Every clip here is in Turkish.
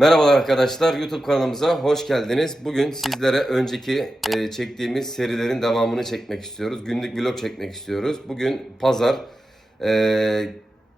Merhabalar arkadaşlar, YouTube kanalımıza hoş geldiniz. Bugün sizlere önceki e, çektiğimiz serilerin devamını çekmek istiyoruz. Günlük vlog çekmek istiyoruz. Bugün pazar. E,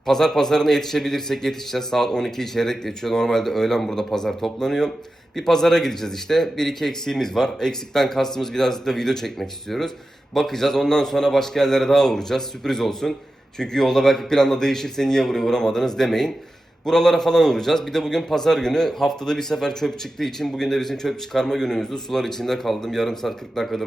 pazar pazarına yetişebilirsek yetişeceğiz. Saat 12 çeyrek geçiyor. Normalde öğlen burada pazar toplanıyor. Bir pazara gideceğiz işte. Bir iki eksiğimiz var. Eksikten kastımız birazcık da video çekmek istiyoruz. Bakacağız. Ondan sonra başka yerlere daha uğrayacağız. Sürpriz olsun. Çünkü yolda belki planla değişirse niye buraya uğramadınız demeyin. Buralara falan uğrayacağız. Bir de bugün pazar günü haftada bir sefer çöp çıktığı için bugün de bizim çöp çıkarma günümüzdü. Sular içinde kaldım. Yarım saat 40 dakikadır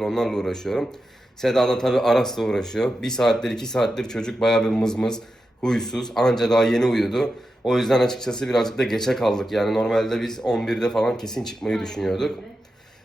onlarla uğraşıyorum. Seda da tabii Aras'la uğraşıyor. Bir saattir iki saattir çocuk bayağı bir mızmız, huysuz. Anca daha yeni uyudu. O yüzden açıkçası birazcık da geçe kaldık. Yani normalde biz 11'de falan kesin çıkmayı düşünüyorduk.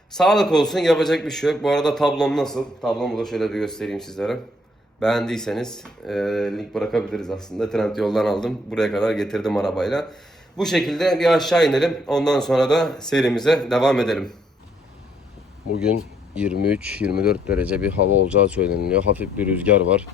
Sağlık olsun yapacak bir şey yok. Bu arada tablom nasıl? Tablomu da şöyle bir göstereyim sizlere. Beğendiyseniz e, link bırakabiliriz aslında. Trend yoldan aldım. Buraya kadar getirdim arabayla. Bu şekilde bir aşağı inelim. Ondan sonra da serimize devam edelim. Bugün 23-24 derece bir hava olacağı söyleniliyor. Hafif bir rüzgar var.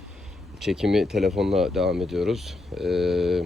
Çekimi telefonla devam ediyoruz. Ee,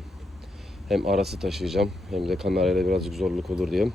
hem arası taşıyacağım hem de kamerayla birazcık zorluk olur diye.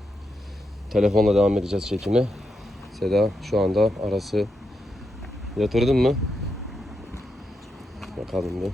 Telefonla devam edeceğiz çekimi. Seda şu anda arası yatırdın mı? Bakalım bir.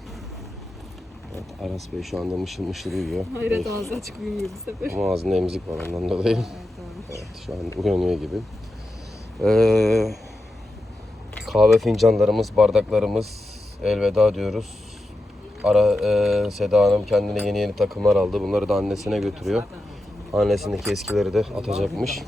Evet, Aras Bey şu anda mışıl mışıl uyuyor. Hayret ağzı açık uyumuyor bu sefer. Ama ağzında emzik var ondan dolayı. Evet. Evet şu an uyanıyor gibi. Ee, kahve fincanlarımız, bardaklarımız elveda diyoruz. Ara e, Seda Hanım kendine yeni yeni takımlar aldı. Bunları da annesine götürüyor. Annesindeki eskileri de atacakmış.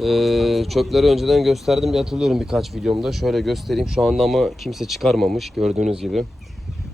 Ee, çöpleri önceden gösterdim bir hatırlıyorum birkaç videomda. Şöyle göstereyim. Şu anda ama kimse çıkarmamış gördüğünüz gibi.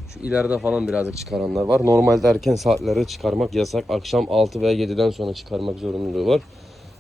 Şu ileride falan birazcık çıkaranlar var. Normalde erken saatlerde çıkarmak yasak. Akşam 6 veya 7'den sonra çıkarmak zorunluluğu var.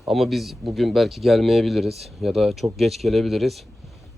Ama biz bugün belki gelmeyebiliriz ya da çok geç gelebiliriz.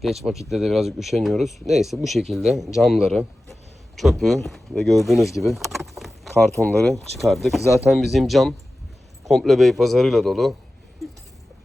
Geç vakitte de birazcık üşeniyoruz. Neyse bu şekilde camları, çöpü ve gördüğünüz gibi kartonları çıkardık. Zaten bizim cam komple Beypazarı'yla dolu.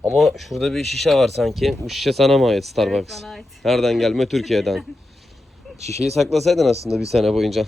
Ama şurada bir şişe var sanki. Bu şişe sana mı ait Evet, Starbucks? bana ait. Nereden gelme Türkiye'den. Şişeyi saklasaydın aslında bir sene boyunca.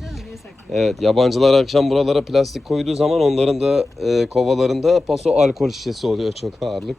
Canım niye? Evet yabancılar akşam buralara plastik koyduğu zaman onların da e, kovalarında paso alkol şişesi oluyor çok ağırlık.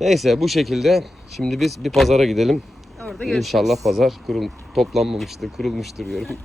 Neyse bu şekilde şimdi biz bir pazara gidelim. Orada görüşürüz. İnşallah pazar kurul toplanmamıştır, kurulmuştur diyorum.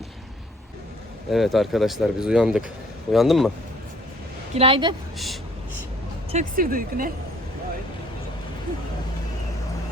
evet arkadaşlar biz uyandık. Uyandın mı? Günaydın. Şşş. Çok sür duygu ne?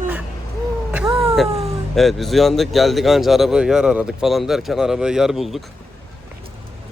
Evet biz uyandık geldik anca araba yer aradık falan derken arabaya yer bulduk.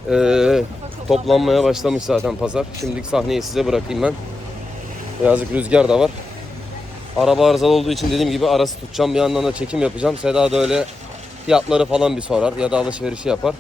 Ee, toplanmaya başlamış zaten pazar. Şimdilik sahneyi size bırakayım ben. Birazcık rüzgar da var. Araba arızalı olduğu için dediğim gibi arası tutacağım bir yandan da çekim yapacağım. Seda da öyle fiyatları falan bir sorar ya da alışverişi yapar.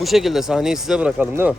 Bu şekilde sahneyi size bırakalım değil mi?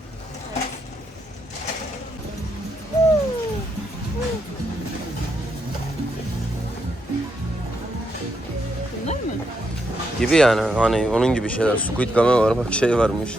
Gibi yani hani onun gibi şeyler. Squid Game var bak şey varmış.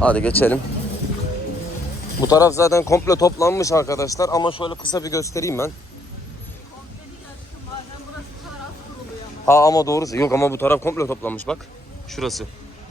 Hadi geçelim. Bu taraf zaten komple toplanmış arkadaşlar ama şöyle kısa bir göstereyim ben. Ha ama doğrusu yok ama bu taraf komple toplanmış bak. Şurası.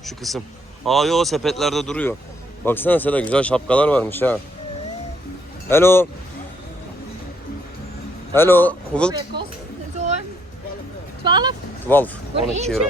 Şu kısım. Aa yo sepetlerde duruyor. Baksana Seda güzel şapkalar varmış ha. Hello. Hello. Hoeveel kost zo'n 12? 12. 12 euro.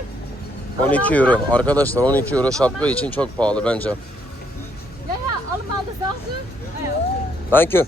12 euro. Arkadaşlar 12 euro şapka için çok pahalı bence. Ja, ja, allemaal dezelfde. Ah, ja. Thank you.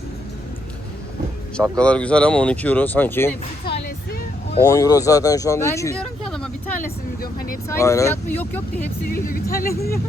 Şapkalar güzel ama 12 euro sanki. Hepsi tanesi. 10 euro zaten şu anda Ben 200. diyorum ki adama bir tanesi mi diyorum. Hani hepsi aynı Aynen. fiyat mı? Yok yok diye hepsi değil diyor. Bir tane diyor.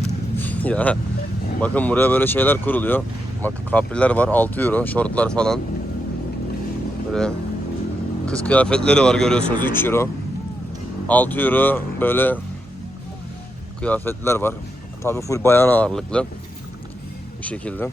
ya. Bakın buraya böyle şeyler kuruluyor. Bakın kapriler var 6 euro. Şortlar falan. Böyle kız kıyafetleri var görüyorsunuz 3 euro. 6 euro böyle kıyafetler var. Tabii full bayan ağırlıklı. Bu şekilde.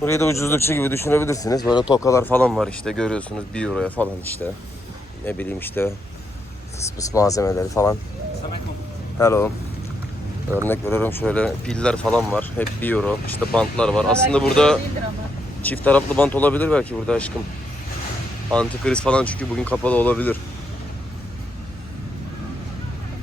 Burayı da ucuzlukçu gibi düşünebilirsiniz. Böyle tokalar falan var işte görüyorsunuz 1 euroya falan işte. Ne bileyim işte fıs fıs malzemeleri falan. Hello. Örnek veriyorum şöyle piller falan var. Hep 1 euro. İşte bantlar var. Aslında burada. Çift taraflı bant olabilir belki burada aşkım. Antikriz falan çünkü bugün kapalı olabilir.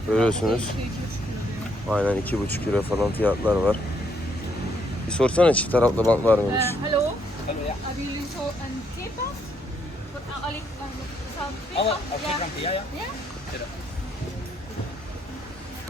Görüyorsunuz. Aynen 2,5 euro falan fiyatlar var. Bir sorsana çift taraflı bant var mıymış? Alle, ja. op twee kanten, ja, ja. Ja?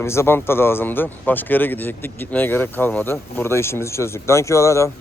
Bize bant da lazımdı. Başka yere gidecektik. Gitmeye gerek kalmadı. Burada işimizi çözdük. Dank you da.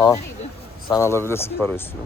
Neydi? Sen alabilirsin para üstünü.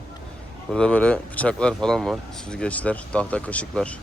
Burada böyle bıçaklar falan var. Süzgeçler, tahta kaşıklar.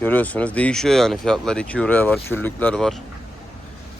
Görüyorsunuz değişiyor yani fiyatlar 2 euroya var, küllükler var.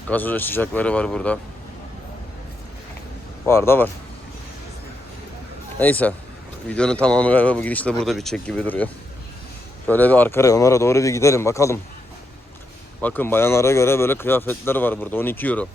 Gazoz açacakları var burada. Var da var. Neyse. Videonun tamamı galiba bu gidişle burada bitecek gibi duruyor. Şöyle bir arka reyonlara doğru bir gidelim bakalım. Bakın bayanlara göre böyle kıyafetler var burada 12 euro.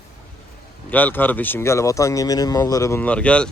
Gel kardeşim gel vatan geminin malları bunlar gel.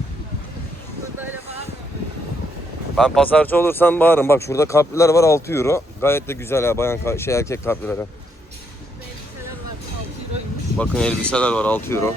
Ben pazarcı olursam bağırırım. Bak şurada kapriler var 6 euro. Gayet de güzel ya bayan ka- şey erkek kaprileri. Elbiseler var 6 euroymuş. Bakın elbiseler var 6 euro.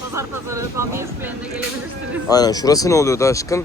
Pazar pazarı falan hiçbirinde gelebilirsiniz. Aynen şurası ne oluyordu aşkım? Ee,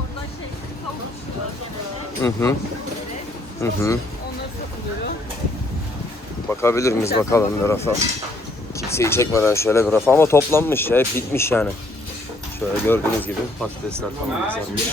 orada şey tavuk var genelde. Hı hı. Hı hı. Onları satılıyor. Bakabilir miyiz bakalım bir rafa. Kimseyi çekmeden şöyle bir rafa ama toplanmış ya hep bitmiş yani. Şöyle gördüğünüz gibi patatesler falan kızarmış.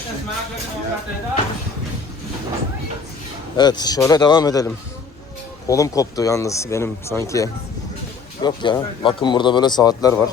Evet şöyle devam edelim. Kolum koptu yalnız benim sanki. Yok ya. Bakın burada böyle saatler var.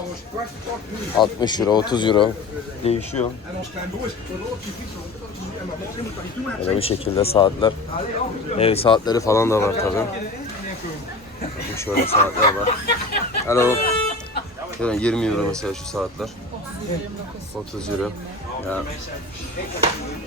60 euro, 30 euro. Değişiyor. Böyle bir şekilde saatler. Ev saatleri falan da var tabii. Şöyle saatler var. Alo. Şöyle 20 euro mesela şu saatler. 30 euro. Ya.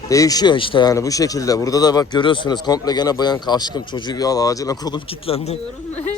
Değişiyor işte yani bu şekilde. Burada da bak görüyorsunuz komple gene bayan aşkım çocuğu bir al acilen kolum kilitlendi.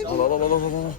Al al al al al, al.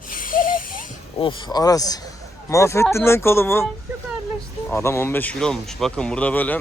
Of Aras. Mahvettin lan kolumu. Adam 15 kilo olmuş. Bakın burada böyle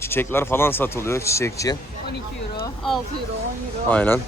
çiçekler falan satılıyor çiçekçi. 12 euro, 6 euro, 10 euro. Aynen.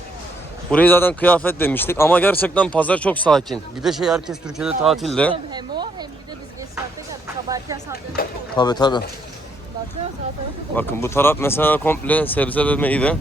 Burayı zaten kıyafet demiştik ama gerçekten pazar çok sakin. Bir de şey herkes Türkiye'de tatilde. Hem o hem bir de biz geç saatte geldik. Sabah erken saatlerde oldu. Tabi tabi. Baksana saat tarafı Bakın bu taraf mesela komple sebze ve meyve.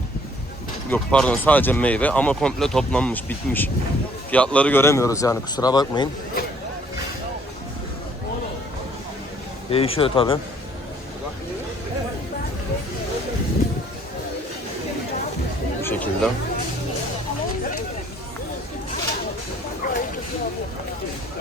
Yok pardon sadece meyve ama komple toplanmış bitmiş. Fiyatları göremiyoruz yani kusura bakmayın. Değişiyor tabi. Bu şekilde.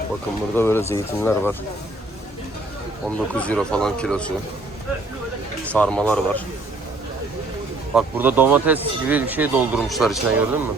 Bakın burada böyle zeytinler var. 19 euro falan kilosu. Sarmalar var. Bak burada domates gibi bir şey doldurmuşlar içine gördün mü?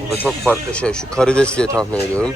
Burada çok farklı şey. Şu karides diye tahmin ediyorum.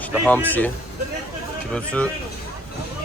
İşte hamsi. Kilosu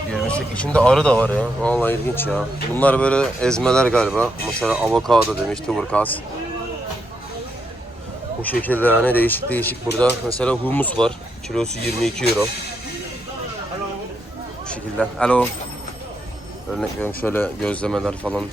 28. İçinde arı da var ya. Vallahi ilginç ya. Bunlar böyle ezmeler galiba. Mesela avokado demiş, tuburkaz. Bu şekilde yani değişik değişik burada. Mesela humus var. Kilosu 22 euro. Bu şekilde. Alo. Örnek veriyorum şöyle gözlemeler falan.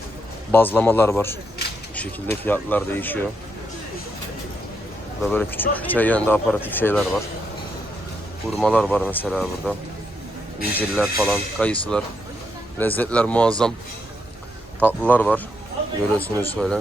Bazlamalar var. Bu şekilde fiyatlar değişiyor. Burada böyle küçük yanında aparatif şeyler var. Hurmalar var mesela burada. İncirler falan, kayısılar. Lezzetler muazzam. Tatlılar var. Görüyorsunuz şöyle.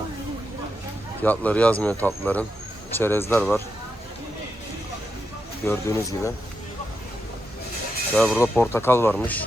Fiyatları yazmıyor tatlıların. Çerezler var. Gördüğünüz gibi. Ya burada portakal varmış.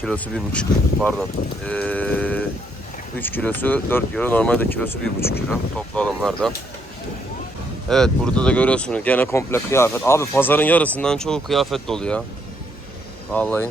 Kilosu bir buçuk. Pardon. Ee, 3 kilosu 4 euro. Normalde kilosu bir buçuk euro. Toplu alımlarda. Evet burada da görüyorsunuz gene komple kıyafet. Abi pazarın yarısından çoğu kıyafet dolu ya. Vallahi.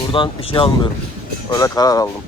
Buradan bir şey almıyorum. Öyle karar aldım.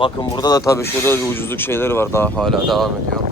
Bakın burada da tabii şurada bir ucuzluk şeyleri var daha hala devam ediyor.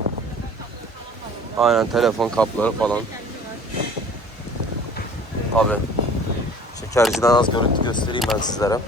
Aynen telefon kapları falan. Abi şekerciden az görüntü göstereyim ben sizlere.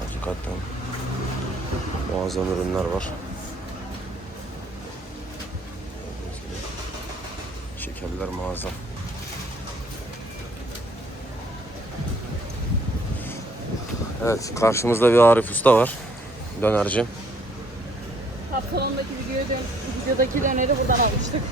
Hakikaten muazzam ürünler var. Şekerler muazzam. Evet karşımızda bir Arif Usta var. Dönerci. Salondaki videoyu dön- videodaki döneri buradan almıştık.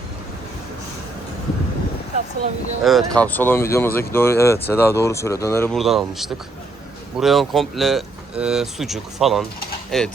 Kapsula video. Evet kapsalon videomuzdaki doğru evet Seda doğru söylüyor. Döneri buradan almıştık. Buraya komple e, sucuk falan, et,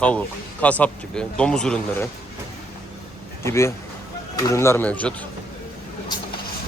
tavuk, kasap gibi, domuz ürünleri gibi ürünler mevcut.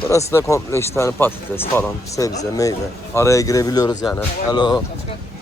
Burası da komple işte hani patates falan, sebze, meyve. Araya girebiliyoruz yani. Hello.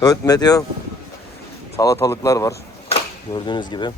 Evet Medya. Salatalıklar var. Gördüğünüz gibi.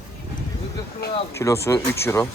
Kilosu 3 euro.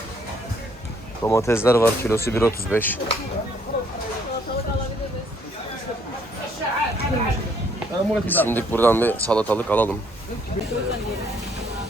Domatesler var. Kilosu 1.35. Biz şimdi buradan bir salatalık alalım.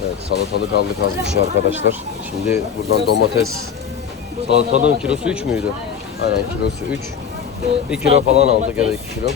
Evet salatalık aldık az bir şey arkadaşlar. Şimdi buradan domates. Salatalığın kilosu 3 müydü? Aynen kilosu 3. 1 kilo falan aldık ya da 2 kilo.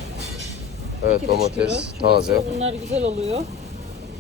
Evet domates taze. Bunlar güzel oluyor.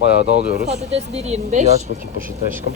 Bayağı da alıyoruz. Patates Bir 1.25. aç bakayım poşeti aşkım.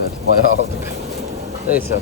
Evet bayağı aldık. Neyse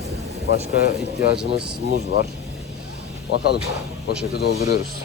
başka ihtiyacımız muz var. Bakalım poşeti dolduruyoruz.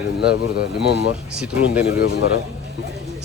Ürünler burada. Limon var. Citroen deniliyor bunlara.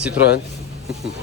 Citroen.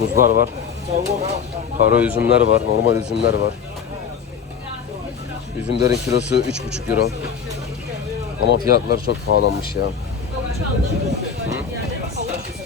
Muzlar var. Kara üzümler var. Normal üzümler var. Üzümlerin kilosu 3,5 euro. Ama fiyatlar çok pahalanmış ya. Hı?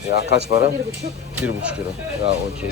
Ya kaç para? 1,5 euro. Ya okey.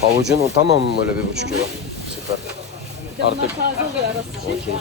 Havucun o tamam mı böyle 1,5 euro? Süper. Artık okey.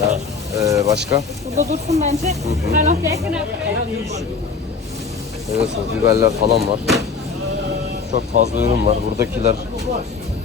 Ya e, başka? Burada dursun bence. Hala yakın Görüyorsunuz biberler falan var. Çok fazla ürün var. Buradakiler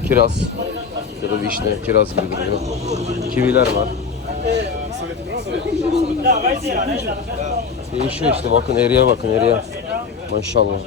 kiraz. Ya da vişne, kiraz gibi duruyor. Kiviler var. Değişiyor işte bakın eriye bakın eriye. Maşallah.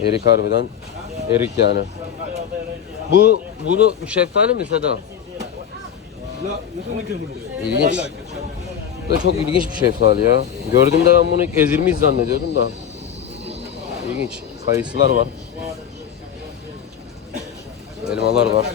Erik harbiden. Erik yani. Bu bunu şeftali mi Seda? İlginç. Bu da çok ilginç bir şeftali ya. Gördüğümde ben bunu ezilmiş zannediyordum da. İlginç. Kayısılar var. Elmalar var.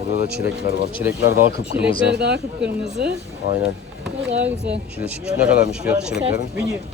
Burada da çilekler var. Çilekler daha kıpkırmızı. Çilekler daha kıpkırmızı. Aynen. Bu daha güzel. Çilek ne kadarmış fiyatı çileklerin?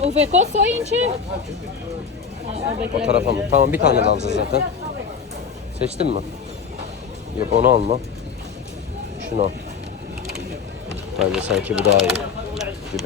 O vekos o tarafa mı? Tamam bir tane de alacağız zaten. Seçtin mi? Yok onu alma. Şunu al. Bence sanki bu daha iyi gibi.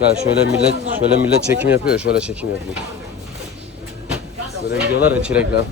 Gel şöyle millet şöyle millet çekim yapıyor şöyle çekim yapıyor. Böyle gidiyorlar ya çilekler.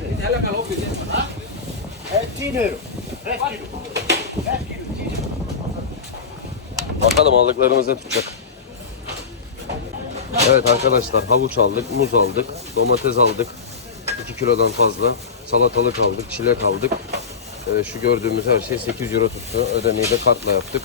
Bakalım aldıklarımız ne tutacak. Evet arkadaşlar havuç aldık, muz aldık, domates aldık. 2 kilodan fazla. Salatalık aldık, çilek aldık. Ee, şu gördüğümüz her şey 8 euro tuttu. Ödemeyi de kartla yaptık.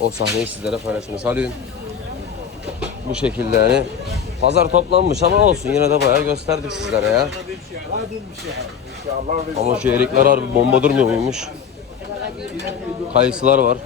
O sahneyi sizlere paylaşmış. Salıyorum. Bu şekilde yani. Pazar toplanmış ama olsun yine de bayağı gösterdik sizlere ya. Ama şu erikler harbi bomba durmuyor muymuş? Kayısılar var.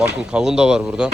Bakın kavun da var burada.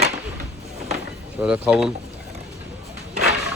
Şöyle kavun.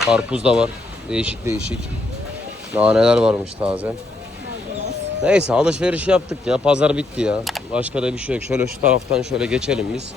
Karpuz da var. Değişik değişik. Naneler varmış taze. Neyse alışveriş yaptık ya. Pazar bitti ya. Başka da bir şey yok. Şöyle şu taraftan şöyle geçelim biz.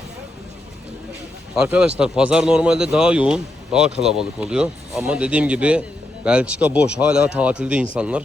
Arkadaşlar pazar normalde daha yoğun, daha kalabalık oluyor. Ama dediğim gibi Belçika boş. Hala tatilde insanlar.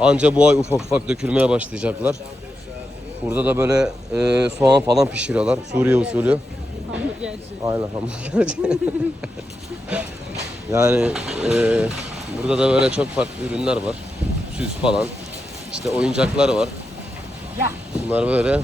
Anca bu ay ufak ufak dökülmeye başlayacaklar. Burada da böyle e, soğan falan pişiriyorlar. Suriye usulü. Hamburgerci. Aynen hamburgerci. yani e, burada da böyle çok farklı ürünler var. Süs falan. İşte oyuncaklar var. Bunlar böyle.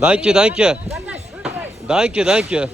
Danke, danke. Danke, danke.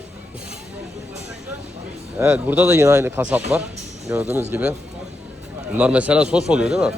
Evet, burada da yine aynı kasap var. Gördüğünüz gibi. Bunlar mesela sos oluyor değil mi?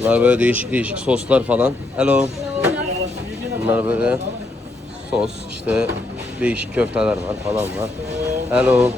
Bunlar böyle değişik değişik soslar falan. Hello. Bunlar böyle sos, işte değişik köfteler var falan var. Hello.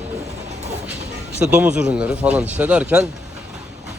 İşte domuz ürünleri falan işte derken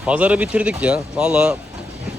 pazarı bitirdik ya. Valla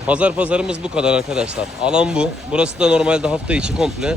pazar pazarımız bu kadar arkadaşlar. Alan bu. Burası da normalde hafta içi komple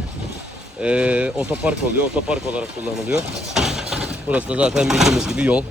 eee, otopark oluyor. Otopark olarak kullanılıyor. Burası da zaten bildiğimiz gibi yol.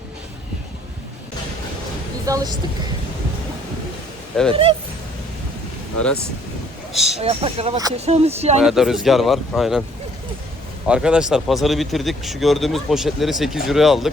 Biz alıştık. Evet. Aras. O yapraklara bakıyorsanız şu an. Bayağı da rüzgar var. Aynen. Arkadaşlar pazarı bitirdik. Şu gördüğümüz poşetleri 8 euroya aldık.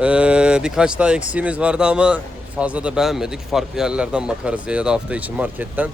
Ee, birkaç daha eksiğimiz vardı ama fazla da beğenmedik. Farklı yerlerden bakarız ya da hafta için marketten.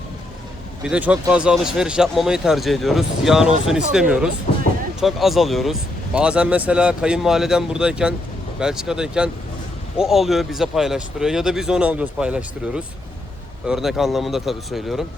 Bir de çok fazla alışveriş yapmamayı tercih ediyoruz. Ziyan olsun istemiyoruz. Çok az alıyoruz. Bazen mesela kayınvaliden buradayken, Belçika'dayken o alıyor bize paylaştırıyor ya da biz onu alıyoruz paylaştırıyoruz. Örnek anlamında tabii söylüyorum.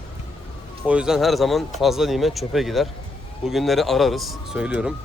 O yüzden her zaman fazla nimet çöpe gider. Bugünleri ararız söylüyorum.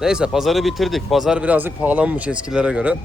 Neyse pazarı bitirdik. Pazar birazcık pahalanmış eskilere göre.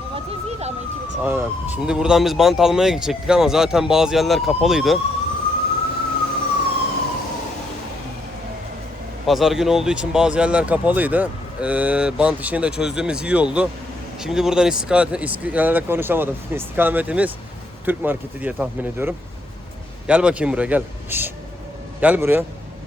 Domates iyiydi ama iki buçuk. Aynen. Şimdi buradan biz bant almaya gidecektik ama zaten bazı yerler kapalıydı. Pazar günü olduğu için bazı yerler kapalıydı. Ee, bant işini de çözdüğümüz iyi oldu. Şimdi buradan istikamet, istikamet konuşamadım. İstikametimiz Türk marketi diye tahmin ediyorum. Gel bakayım buraya gel. Şş. Gel buraya.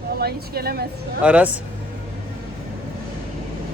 Vallahi hiç gelemez. Aras.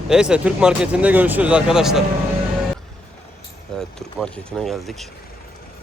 Neyse Türk marketinde görüşürüz arkadaşlar. Evet Türk marketine geldik.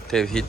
Tevhid.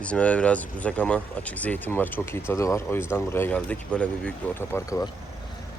Bizim eve biraz uzak ama açık zeytin var. Çok iyi tadı var. O yüzden buraya geldik. Böyle bir büyük bir otoparkı var.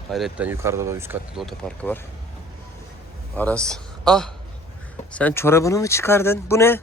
Hayretten yukarıda da üst katlı da otoparkı var. Aras. Ah! Sen çorabını mı çıkardın? Bu ne?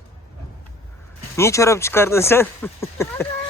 Niye çorap çıkardın sen?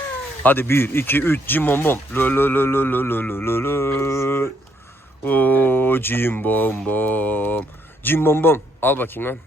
Hadi 1, 2, 3 cim bom. Lo lo lo lo lo lo lo lo lo. Oo cim bom bom. Cim bom. Al bakayım lan.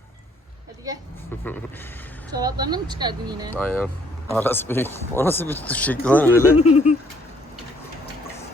Hadi gel. Çoraplarını mı çıkardın yine? Aynen. Aras Bey. O nasıl bir tutuş şekli lan öyle?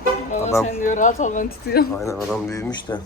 Baba Adam- sen diyor rahat ol ben tutuyorum. Aynen adam büyümüş de.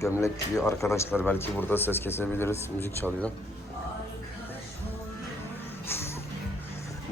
Gömlek giyiyor arkadaşlar. Belki burada ses kesebiliriz. Müzik çalıyor.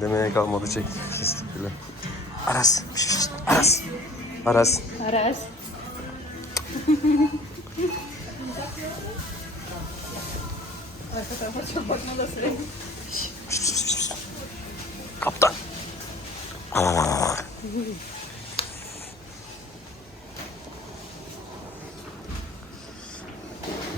Demeye kalmadı çek. Fistik bile. Aras. şşt, Aras. Aras. Aras. Arka tarafa çok bakma da sürekli. Kaptan.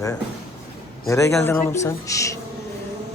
Nereye? Nereye geldin oğlum sen? Şş.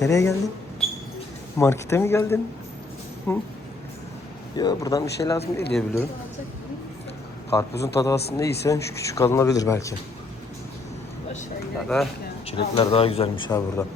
Nereye geldin? Markete mi geldin? Hı? Ya buradan bir şey lazım değil diye biliyorum. Karpuzun tadı aslında iyiyse şu küçük alınabilir belki. Ya da çilekler daha güzelmiş ha burada.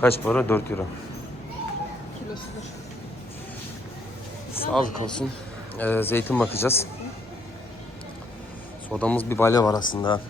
Kaç para? 4 euro. Sağlık olsun. Ee, zeytin bakacağız. Sodamız bir balya var aslında.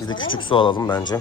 Bir de küçük su alalım bence.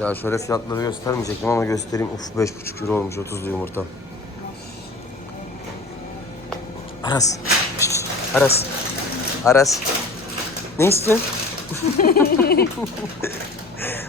Ya şöyle fiyatları göstermeyecektim ama göstereyim. Uf 5,5 euro olmuş 30'lu yumurta. Aras. Aras. Aras. Ne istiyorsun?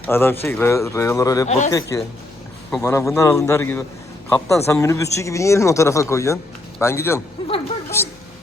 Adam şey, reyonlar öyle bakıyor ki. Bana bundan alın der gibi. Kaptan sen minibüsçü gibi niye elini o tarafa koyuyorsun? Ben gidiyorum.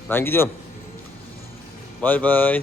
Ben gidiyorum. Bay bay.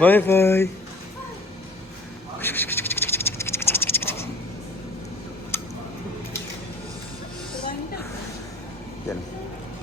Bay bay.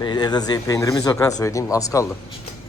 Pe- Evde ze- peynirimiz yok ha söyleyeyim. Az kaldı.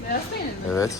Beyaz peynir mi? Evet.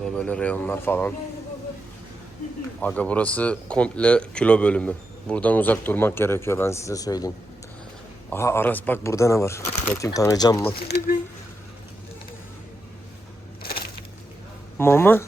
Burada böyle reyonlar falan. Aga burası komple kilo bölümü. Buradan uzak durmak gerekiyor ben size söyleyeyim. Aha Aras bak burada ne var? Bakayım tanıyacağım mı? Mama.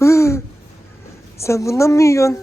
Sen bundan mı yiyorsun?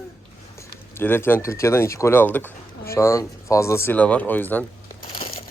Gelirken Türkiye'den iki koli aldık. Şu an fazlasıyla var o yüzden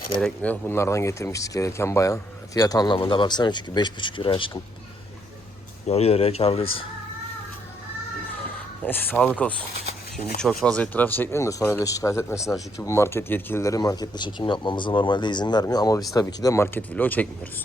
gerekmiyor. Bunlardan getirmiştik gelirken bayağı. Fiyat anlamında baksana çünkü 5,5 euro aşkım. Yarı yarıya karlıyız. Neyse sağlık olsun. Şimdi çok fazla etrafı çekmeyin de sonra da şikayet etmesinler. Çünkü bu market yetkilileri markette çekim yapmamıza normalde izin vermiyor. Ama biz tabii ki de market vlogu çekmiyoruz.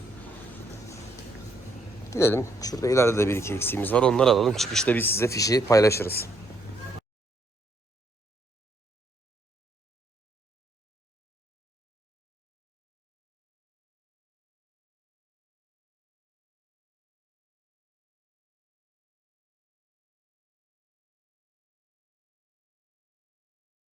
Gidelim. Şurada ileride de bir iki eksiğimiz var. Onları alalım. Çıkışta biz size fişi paylaşırız.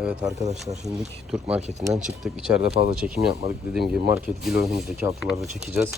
Evet arkadaşlar şimdi Türk marketinden çıktık. İçeride fazla çekim yapmadık. Dediğim gibi market vlog önümüzdeki haftalarda çekeceğiz.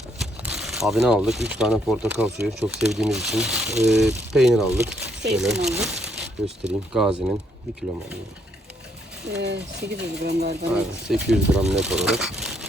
Abi ne aldık? 3 tane portakal suyu. Çok sevdiğimiz için. Ee, peynir aldık. Şöyle Zeytin aldık. göstereyim. Gazi'nin 1 kilo mu? Ee, 800 gram galiba. Aynen, 800 gram net olarak.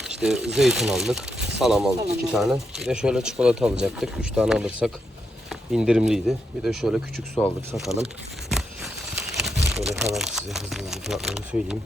İşte zeytin aldık. Salam aldık Salam 2 aldık. tane. Bir de şöyle çikolata alacaktık. 3 tane alırsak indirimliydi. Bir de şöyle küçük su aldık sakalım. Şöyle hemen size hızlı hızlı fiyatlarını söyleyeyim.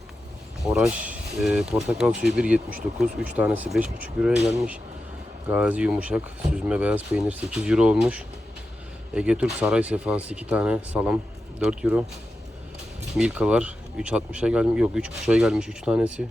Oranj e, portakal suyu 1.79. 3 tanesi 5.5 euroya gelmiş. Gazi yumuşak süzme beyaz peynir 8 euro olmuş. Ege Türk saray sefası 2 tane salam 4 euro. Milkalar 3.60'a gelmiş. Yok 3.5'a gelmiş 3 tanesi.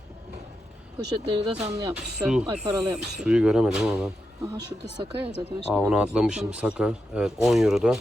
Poşetleri de zamlı yapmışlar. Su. Ay paralı yapmışlar. Suyu göremedim ama ben. Aha şurada Saka ya zaten. Aa onu atlamışım. Saka. Evet 10 Euro'da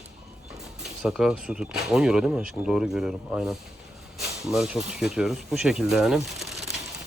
Saka su tutmuş. 10 Euro değil mi aşkım? Doğru görüyorum. Aynen. Bunları çok tüketiyoruz. Bu şekilde yani.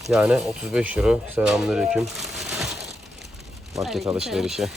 Yani 35 Euro. Selamünaleyküm. Market alışverişi.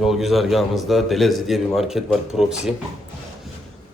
Yol güzergahımızda Delezi diye bir market var. Proxy.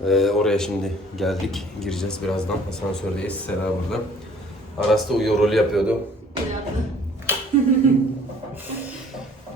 Ee, oraya şimdi geldik. Gireceğiz birazdan. Asansördeyiz. Sera burada. Aras da uyuyor rolü yapıyordu.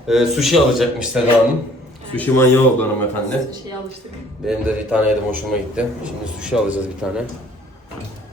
Ee, sushi alacakmış Seda Hanım. Sushi manyağı oldu hanımefendi. Şeye alıştık. Benim de bir tane yedim hoşuma gitti. Şimdi sushi alacağız bir tane.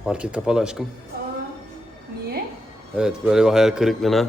Market kapalı aşkım. Niye? Evet böyle bir hayal kırıklığına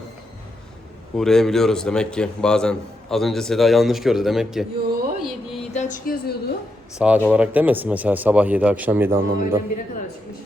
uğrayabiliyoruz demek ki bazen. Az önce Seda yanlış gördü demek ki. Yo 7 7 açık yazıyordu. Saat olarak demesin mesela sabah 7 akşam 7 anlamında. Öğlen 1'e kadar çıkmış.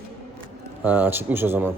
Ha açıkmış o zaman.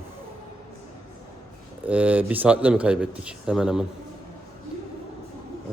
Ee, bir saatle mi kaybettik hemen hemen?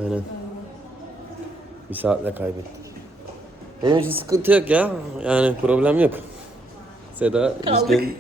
Aynen. Bir saatle kaybettik. Benim için sıkıntı yok ya. Yani problem yok. Seda üzgün.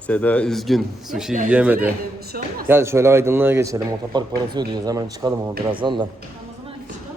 Seda üzgün. Sushi yiyemedi. Bir şey olmaz. Gel şöyle aydınlığa geçelim. Otopark parası ödeyeceğiz. Hemen çıkalım ama birazdan da.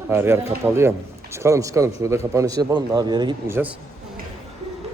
Her yer kapalı ya. Çıkalım çıkalım. Şurada kapanışı yapalım. Daha bir yere gitmeyeceğiz.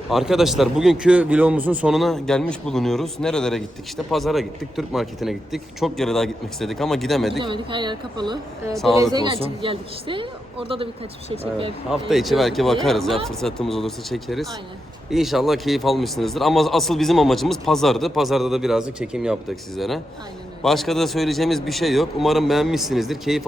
Arkadaşlar bugünkü vlogumuzun sonuna gelmiş bulunuyoruz. Nerelere gittik? İşte pazara gittik, Türk marketine gittik. Çok yere daha gitmek istedik ama gidemedik. Gidemedik her yer kapalı. Ee, Sağlık olsun. geldik, işte. Orada da birkaç bir şey çeker. Evet. Hafta e, içi belki diye bakarız ya ama- fırsatımız olursa çekeriz. Aynen. İnşallah keyif almışsınızdır. Ama asıl bizim amacımız pazardı. Pazarda da birazcık çekim yaptık sizlere. Aynen. Başka da söyleyeceğimiz bir şey yok. Umarım beğenmişsinizdir, keyif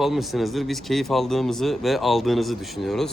almışsınızdır. Biz keyif aldığımızı ve aldığınızı düşünüyoruz.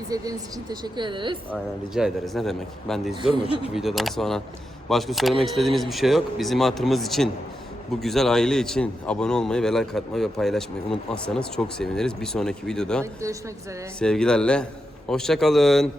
İzlediğiniz için teşekkür ederiz. Aynen rica ederiz. Ne demek? Ben de izliyorum çünkü videodan sonra. Başka söylemek istediğimiz bir şey yok. Bizim hatırımız için, bu güzel aile için abone olmayı ve like atmayı ve paylaşmayı unutmazsanız çok seviniriz. Bir sonraki videoda Görüşmek üzere. sevgilerle hoşça kalın.